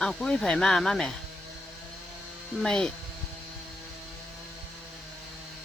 เอาคุยไผมามาแม่ทำไม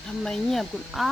ทำไมเงียบคุณอ้า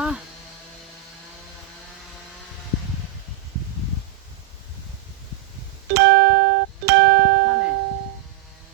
มาแม่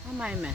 ทำไมแม่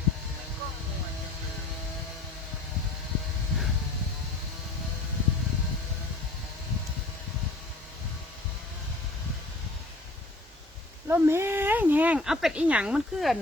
ลมแห้งแห้งเอาเป็ดอีหยังมันเคลื่อน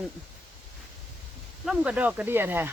ลมกระดอกกระเดียแท้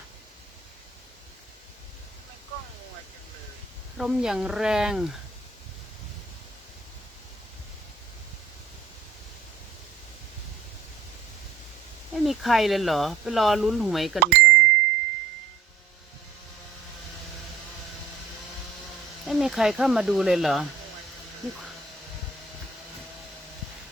ลมอย่างแรง ไม่มีใครเลยเหรอ ไปรอลุ้นหวยกันอยู่เหรอ ไม่มีใครเข้ามาดูเลยเหรอ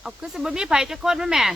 เอาคือสมมติมีไผจะโคนไหมแม่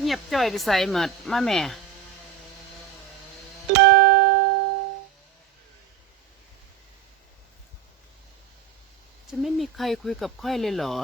เงียบจ้อยไปใส่หมดมาแม่ จะไม่มีใครคุยกับค่อยเลยเหรอ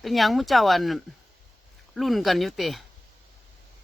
เป็นยังมุเจ้าอัน รุ่นกันอยู่เตะ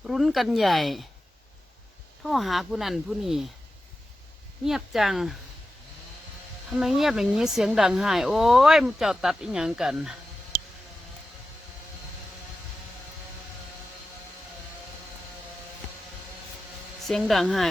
รุ้นกันใหญ่โทรหาผู้นั้นผู้นี้เงียบจังทำไมเงียบอย่างนี้เสียงดังหาย โอ้ยมุเจ้าตัดอีหยังกัน เสียงดังหาย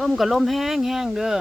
ลมกับลมแห้งแห้งเด้อ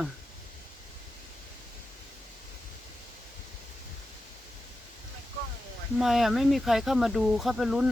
ทำไมอะไม่มีใครเข้ามาดูเข้าไปลุ้น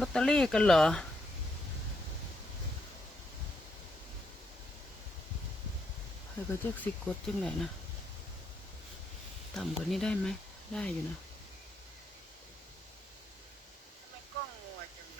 ลอตเตอรี่กันเหรอใครก็เจ๊กสิกดจังไหนนะต่ำกว่านี้ได้ไหม ได้อยู่นะเ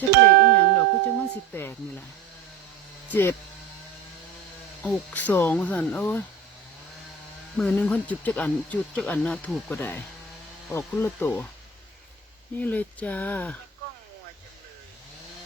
ช็คเลขอีหยังดอกคือจังมันสิแตกนี่แหละเจ็ดหกสองสันโอ้ยมือหนึ่งคนจุบจักอัน จุดจักอันนะถูกก็ได้ ออกคนละตัวนี่เลยจ้า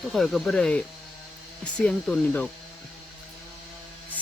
ตัวข่อยก็บ่ได้เสียงตุนนี่ดอก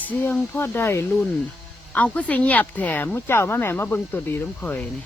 เสียงพ่อได้รุ่น เอาก็สิเงียบแถมมุเจ้ามาแม่มาเบิ่งตัวดีน้ำข่อยนี่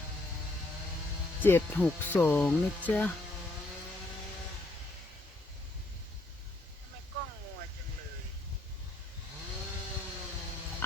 เจ็ดหกสองนะจ๊ะ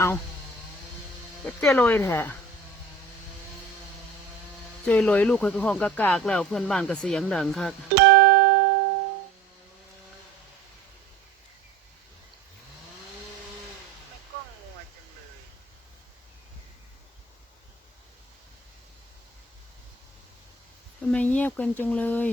เอาเฮ็ดเจโรยแท้เจโรยลูกคอยกระห้องกะกากแล้วเพื่อนบ้านก็เสียงดังคักทำไมเงียบกันจังเลย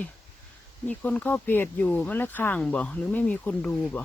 มีคนเข้าเพจอยู่มันละข้างบ่หรือไม่มีคนดูบ่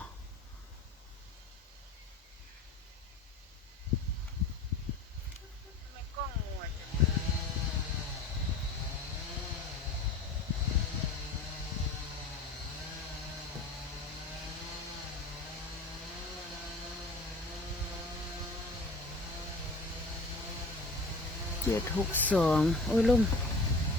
เจ็ดหกสองโอ้ยลม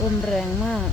ลมแรงมาก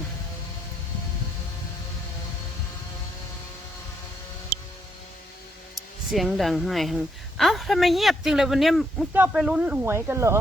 เสียงดังหายหังเอ้าทำไมเงียบจริงเลยวันนี้มุกเจ้าไปลุ้นหวยกันเหรอ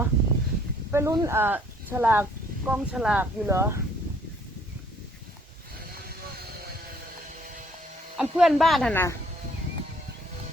ไปลุ้นอ่าฉลากกองฉลากอยู่เหรออันเพื่อนบ้านน่ะนะ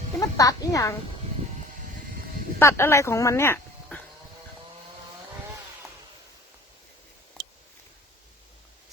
ที่มันตัดอีหยังตัดอะไรของมันเนี่ย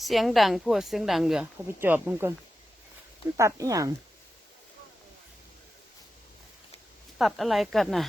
สียงดังพวดเสียงดังเดี๋ยวเขาไปจอบมันก่อนมันตัดอีหยังตัดอะไรกันน่ะ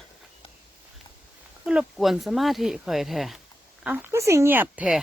คือรบกวนสมาธิข่อยแท้เอาก็สิเงียบแท้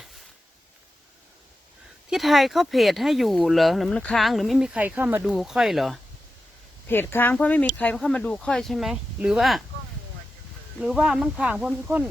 ที่ไทยเข้าเพจให้อยู่เหรอหรือมันค้างหรือไม่มีใครเข้ามาดูค่อยเหรอเพจค้างเพราะไม่มีใครเข้ามาดูค่อยใช่ไหมหรือว่า หรือว่ามันค้างเพราะมีคน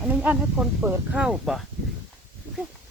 อนุญาตให้คนเปิดเข้าป่ะ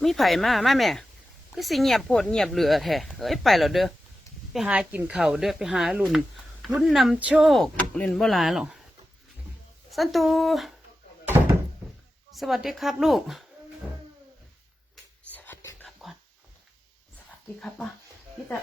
มีไผ่มามาแม่ ก็สิเงียบโพดเงียบเหลือแท้เอ้ยไปแล้วเด้อไปหากินเข่าวเด้อไปหารุ่นรุ่นนำโชคเล่นบ่หลายหรอกสันตู สวัสดีครับลูก สวัสดีครับก่อน สวัสดีครับอะพี่จะ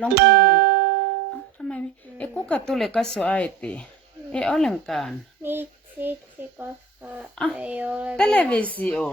ร้องเพลงอะไรเอ้าทำไมไม่เอ้กุ๊ก Kuka tuli kassu äiti? Ei ollenkaan. Niin siksi, koska Ah, ei ole... Televisio.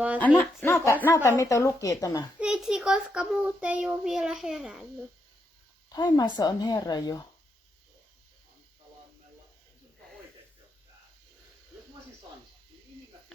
Ei vaan Anna, siksi, näytä, koska... näytä mitä luki tämä. Siksi, koska muut ei ole vielä herännyt. Taimaassa on herra jo.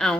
เอา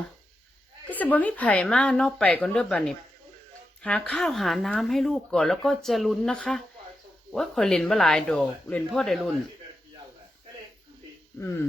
ก็จะบอกมีไผ่มากนอกไปก่อนเด้อบันนี่หาข้าวหาน้ำให้ลูกก่อนแล้วก็จะลุ้นนะคะว่าคอยเล่นมาหลายดอกเล่นพ่อได้รุ่น อืม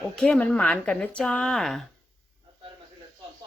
โอเคมันหมานกันนะจ้า